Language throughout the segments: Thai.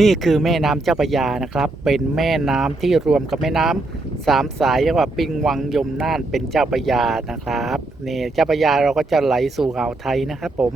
นี่คือแม่น้ำเจ้าพระยานะครับ เป็นแม่น้ำที่รวมกับแม่น้ำสามสายเรียกว่าปิงวังยมน่านเป็นเจ้าพระยานะครับนี่เจ้าพระยาเราก็จะไหลสู่อ่าวไทยนะครับผม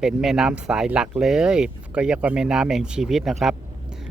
เป็นแม่น้ำสายหลักเลย ก็เรียกว่าแม่น้ำแห่งชีวิตนะครับ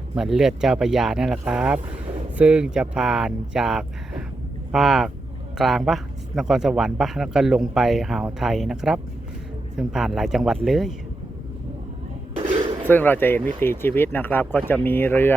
เหมือนเลือดเจ้าพระยานั่นแหละครับ ซึ่งจะผ่านจากภาคกลางปะนครสวรรค์ปะแล้วก็ลงไปอ่าวไทยนะครับ ซึ่งผ่านหลายจังหวัดเลย ซึ่งเราจะเห็นวิถีชีวิตนะครับ ก็จะมีเรือ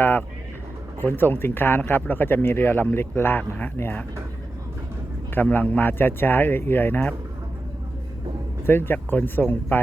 ขนส่งสินค้านะครับ แล้วก็จะมีเรือลำเล็กลากนะฮะเนี่ยกำลังมาช้าๆเอื่อยๆนะครับ ซึ่งจะขนส่งไป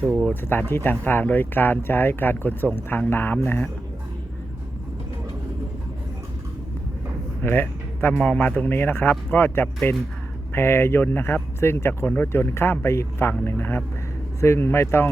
สู่สถานที่ต่างๆ โดยการใช้การขนส่งทางน้ำนะฮะและถ้ามองมาตรงนี้นะครับ ก็จะเป็นแพยนต์นะครับ ซึ่งจะขนรถยนต์ข้ามไปอีกฝั่งหนึ่งนะครับ ซึ่งไม่ต้อง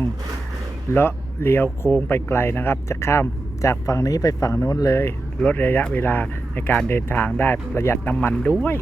เลาะ เลี้ยวโค้งไปไกลนะครับ จะข้ามจากฝั่งนี้ไปฝั่งนู้นเลย ลดระยะเวลาในการเดินทางได้ประหยัดน้ำมันด้วย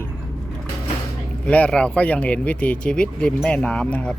และเราก็ยังเห็นวิถีชีวิตริมแม่น้ำนะครับ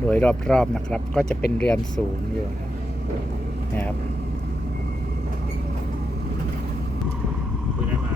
โดยรอบๆนะครับ ก็จะเป็นเรือนสูงอยู่นะครับ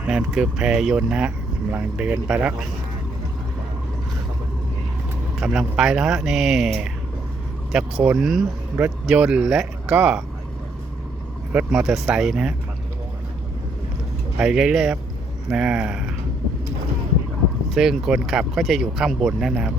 นั่นคือแพยนต์นะฮะกำลังเดินไปแล้วกำลังไปแล้วฮะนี่ จะขนรถยนต์และก็รถมอเตอร์ไซค์นะฮะไปเรื่อยๆครับนะซึ่งคนขับก็จะอยู่ข้างบนนั่นนะครับ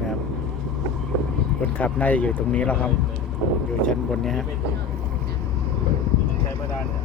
นะครับคนขับน่าจะอยู่ตรงนี้แล้วครับ อยู่ชั้นบนเนี้ฮะใช้ไม่ได้เนี่ย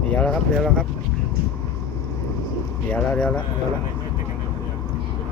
เดี๋ยวแล้วครับเดี๋ยวแล้วครับเดี๋ยวแล้วเดี๋ยวแล้วเดี๋ยวแล้ว ไม่ติดกันเนี่ย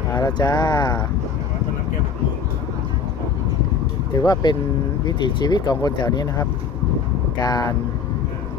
มาแล้วจ้าตอนนั้นแกบุกลุงถือว่าเป็นวิถีชีวิตของคนแถวนี้นะครับ การ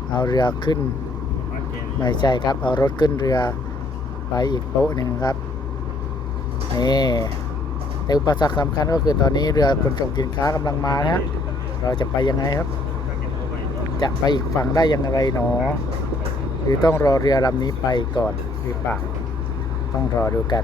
เอาเรือขึ้น ไม่ใช่ครับ เอารถขึ้นเรือ ไปอีกโป๊ะหนึ่งครับ นี่แต่อุปสรรคสำคัญก็คือตอนนี้เรือขนส่งสินค้ากำลังมานะฮะเราจะไปยังไงครับ จะไปอีกฝั่งได้ยังไงหนอ หรือต้องรอเรือลำนี้ไปก่อนหรือเปล่าต้องรอดูกัน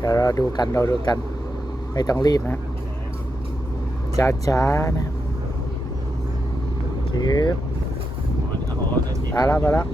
เดี๋ยวเราดูกันเราดูกัน ไม่ต้องรีบนะช้าๆนะครับชืบมาแล้วมาแล้ว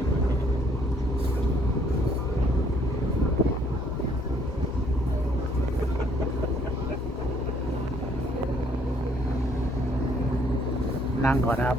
นั่งก่อนนะครับ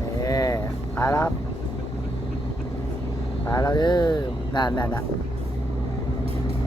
นี่มาแล้วครับมาแล้วเด้อนั่นนั่นนะเ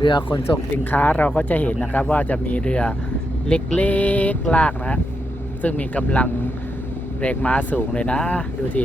รือขนส่งสินค้าเราก็จะเห็นนะครับว่าจะมีเรือเล็กๆลากนะ ซึ่งมีกำลังแรงม้าสูงเลยนะ ดูที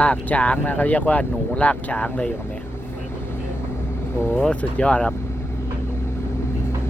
ลากช้างนะเขาเรียกว่าหนูลากช้างเลยอยู่ตรงนี้โอ้สุดยอดครับ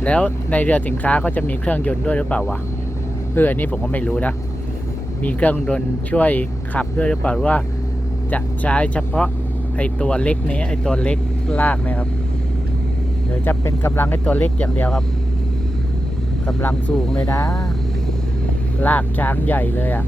แล้วในเรือสินค้าก็จะมีเครื่องยนต์ด้วยหรือเปล่าวะเอออันนี้ผมก็ไม่รู้นะ มีเครื่องยนต์ช่วยขับด้วยหรือเปล่าว่า จะใช้เฉพาะไอตัวเล็กนี้ไอตัวเล็กลากเนี่ยครับ หรือจะเป็นกำลังไอตัวเล็กอย่างเดียวครับกำลังสูงเลยนะ ลากช้างใหญ่เลยอะ่ะ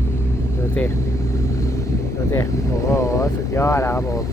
ดูสิดูสิโอ้โหสุดยอดแล้วครับผม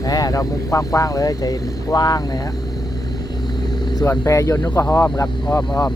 แหมเรามุมกว้างๆเลยจะเห็นกว้างเลยฮะส่วนแพยนต์นุก็อ้อมครับอ้อมอ้อม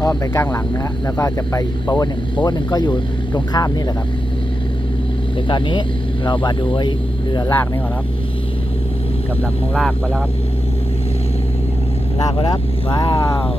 อ้อมไปข้างหลังนะฮะแล้วก็จะไปโป๊ะหนึ่งโป๊ะหนึ่งก็อยู่ตรงข้ามนี่แหละครับเดี๋ยวตอนนี้เรามาดูเรือลากนี่ก่อนครับกำลังลากไปแล้วครับ ลากไปแล้วครับ ว้าว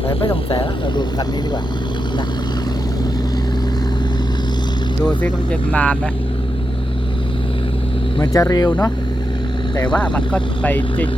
ไปไม่ต้องแสแล้วเราดูคันนี้ดีกว่านะดูซิมันจะนานไหมเหมือนจะเร็วเนาะแต่ว่ามันก็ไป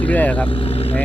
เรื่อยๆครับแหม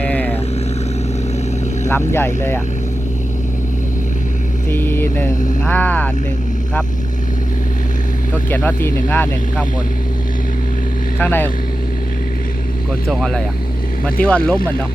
ลำใหญ่เลยอะทีหนึ่งห้าหนึ่งครับ ก็เขียนว่าทีหนึ่งห้าหนึ่งข้างบน ข้างใน ขนส่งอะไรอะ มันที่ว่าล้มมันเนาะ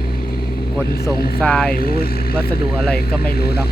ขนส่งทรายหรือวัสดุอะไรก็ไม่รู้เนาะ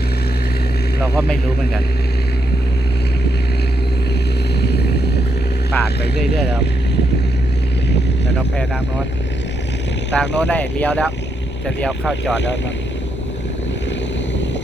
เราก็ไม่รู้เหมือนกัน ปาดไปเรื่อยๆแล้วแต่เราแพ้ทางโน้นทางโน้นได้เลี้ยวแล้ว จะเลี้ยวเข้าจอดแล้วนะ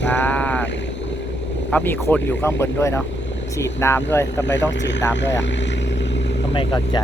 อ่าเขามีคนอยู่ข้างบนด้วยเนาะฉีดน้ำด้วยทำไมต้องฉีดน้ำด้วยอะก็ไม่เข้าใจ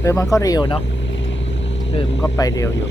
เออมันก็เร็วเนาะ เออมันก็ไปเร็วอยู่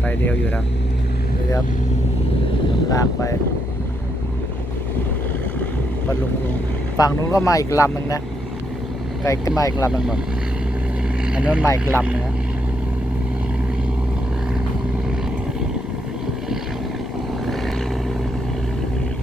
ไปเร็วอยู่นะเดี๋ยวลากไปพอลุงลุงฝั่งนู้นก็มาอีกลำหนึ่งนะ ไกลก็มาอีกลำหนึ่งหมดอันนู้นมาอีกลำหนึงนะ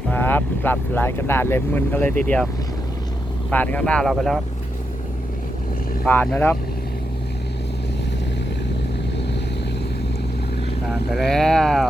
ครับปรับหลายขนาดเลยมึนกันเลยทีเดียวผ่านข้างหน้าเราไปแล้วครับ ผ่านไปแล้วผ่านไปแล้ว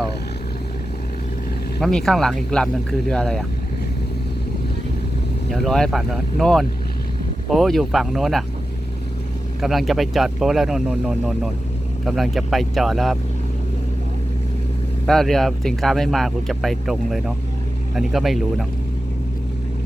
มันมีข้างหลังอีกลำหนึ่งคือเรืออะไรอะเดี๋ยวร้อยผ่านโน่นโป๊ะอยู่ฝั่งโน้นอะกำลังจะไปจอดโป๊ะแล้วโน่นโน่นโน่นโน่นโน่นกำลังจะไปจอดแล้วครับถ้าเรือสินค้าไม่มาคงจะไปตรงเลยเนาะอันนี้ก็ไม่รู้เนาะ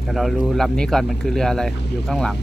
แต่เรารู้ลำนี้ก่อนมันคือเรืออะไรอยู่ข้างหลัง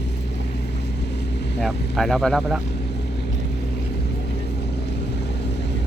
นะครับไปแล้วไปแล้วไปแล้ว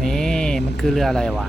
นี่มันคือเรืออะไรวะ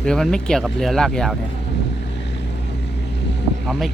หรือมันไม่เกี่ยวกับเรือลากยาวเนี่ยเอาไม่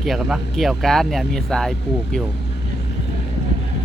เกี่ยวกันปะเกี่ยวกันเนี่ยมีสายผูกอยู่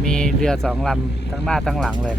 มีเรือสองลำทั้งหน้าทั้งหลังเลย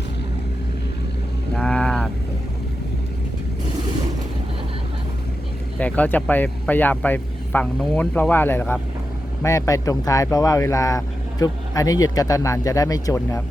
น่าแต่ก็จะไปพยายามไปฝั่งนู้นเพราะว่าอะไรล่ะครับ ไม่ไปตรงท้ายเพราะว่าเวลา จุบอันนี้หยุดกระตันหันจะได้ไม่ชนครับ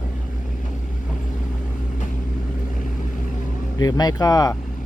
หรือไม่ก็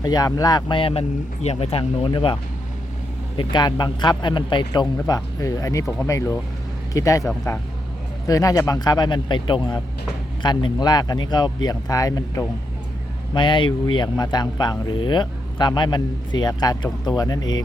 พยายามลากไม่ให้มันเอียงไปทางโน้นหรือเปล่า เป็นการบังคับให้มันไปตรงหรือเปล่าเอออันนี้ผมก็ไม่รู้ คิดได้สองทางเออน่าจะบังคับให้มันไปตรงครับคันหนึ่งลากอันนี้ก็เบี่ยงท้ายมันตรง ไม่ให้เหวี่ยงมาทางฝั่งหรือทำให้มันเสียการตรงตัวนั่นเอง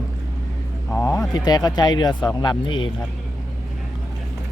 อ๋อ ที่แท้ก็ใช้เรือสองลำนี่เองครับ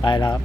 ไปแล้ว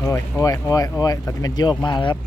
โอ้ยโอ้ยโอ้ยโอ้ยตอนนี้มันโยกมากครับ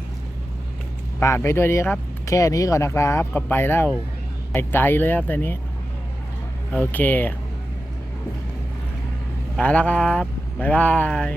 ผ่านไปด้วยดีครับ แค่นี้ก่อนนะครับ ก็ไปแล้วไปไกลเลยครับตอนนี้ โอเค ไปแล้วครับบ๊ายบาย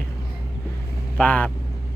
ฝาก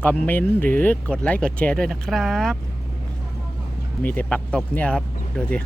คอมเมนต์หรือกดไลค์กดแชร์ด้วยนะครับ มีแต่ปักตบเนี่ยครับ ดูสิ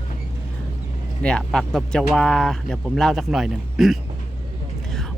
เนี่ยปักตบจาวาเดี๋ยวผมเล่าสักหน่อยหนึ่ง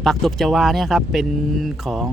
ปักตบจาวาเนี่ยครับเป็นของ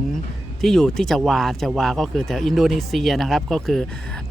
ที่อยู่ที่จาวาจาวาก็คือแถวอินโดนีเซียนะครับก็คือ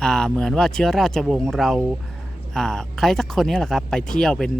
อเหมือนว่าเชื้อราชวงศ์เราใครสักคนเนี้แหละครับไปเที่ยวเป็น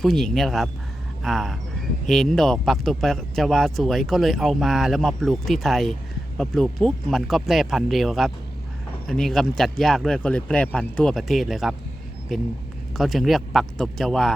ผู้หญิงเนี่ยแหละครับเห็นดอกปักตบจาวาสวยก็เลยเอามาแล้วมาปลูกที่ไทยมาปลูกปุ๊บมันก็แพร่พันธุ์เร็วครับ อันนี้กำจัดยากด้วยก็เลยแพร่พันธุ์ทั่วประเทศเลยครับ เป็นเขาจึงเรียกปักตบจาวา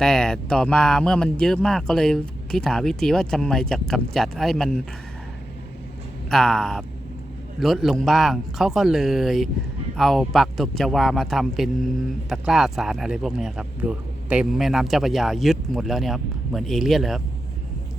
แต่ต่อมาเมื่อมันเยอะมากก็เลย คิดหาวิธีว่าทำไมจะกำจัดให้มันลดลงบ้าง เขาก็เลยเอาปักตบจวามาทำเป็นตะกร้าสารอะไรพวกนี้ครับ ดูเต็มแม่น้ำเจ้าพระยายึดหมดแล้วเนี่ยครับเหมือนเอเลี่ยนเลยครับ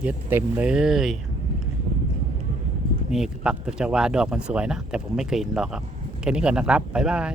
ยึดเต็มเลย นี่ปักตบจวาดอกมันสวยนะ แต่ผมไม่เคยเห็นดอกครับ แค่นี้ก่อนนะครับ บ๊ายบาย